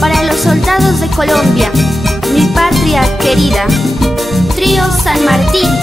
para los soldados de Colombia, mi patria querida. Trío San Martín.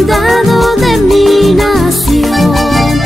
cuidado de mi nación.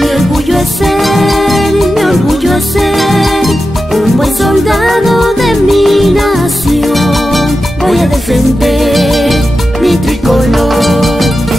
Mi orgullo es ser, mi orgullo es ser un buen soldado de mi nación. Voy a defender mi tricolor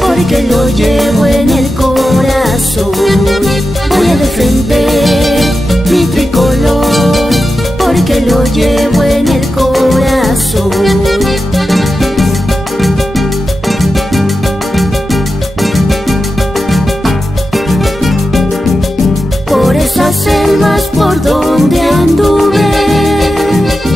porque lo llevo en el corazón.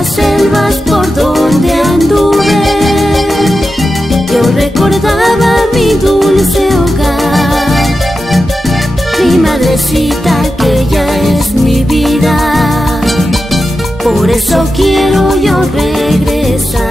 esas selvas por donde anduve, yo recordaba mi dulce hogar, mi madrecita que ya es mi vida, por eso quiero yo regresar,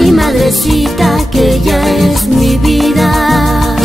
mi madrecita que ya es mi vida,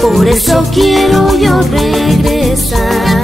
por eso quiero yo regresar.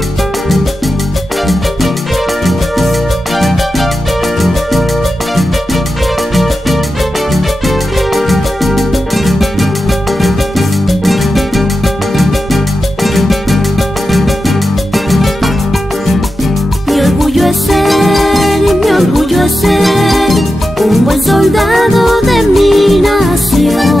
orgullo es ser, mi orgullo es ser un buen soldado de mi nación.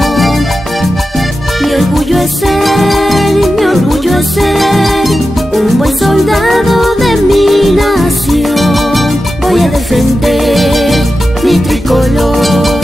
Mi orgullo es ser, mi orgullo es ser un buen soldado de mi nación. Voy a defender mi tricolor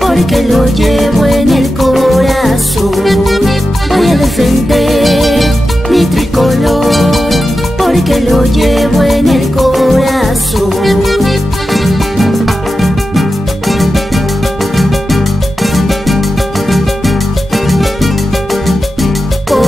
porque lo llevo en el corazón. Voy a defender mi tricolor porque lo llevo en el corazón. Por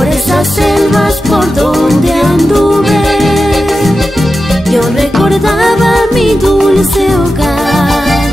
esas selvas por donde anduve, yo recordaba mi dulce hogar.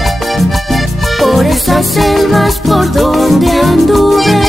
Por esas selvas por donde anduve,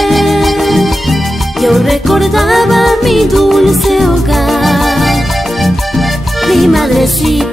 yo recordaba mi dulce hogar mi madrecita.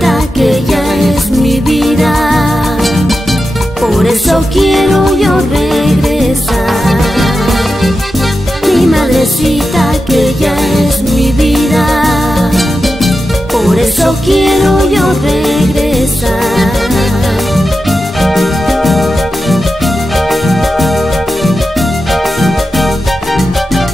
quiero yo regresar. Mi madrecita que ya es mi vida, por eso quiero yo regresar.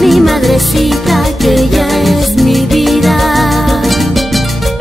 mi madrecita que ella es mi vida.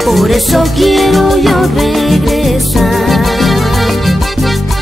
Por eso quiero yo regresar.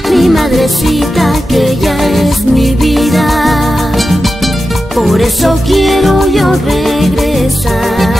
Mi madrecita que ella es mi vida. Por eso quiero yo regresar.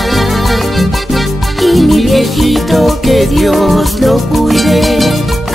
Y mi viejito que Dios lo cuide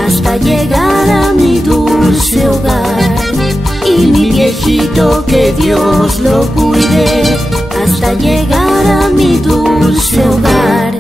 hasta llegar a mi dulce hogar. Y mi viejito que Dios lo cuide hasta llegar a mi dulce hogar.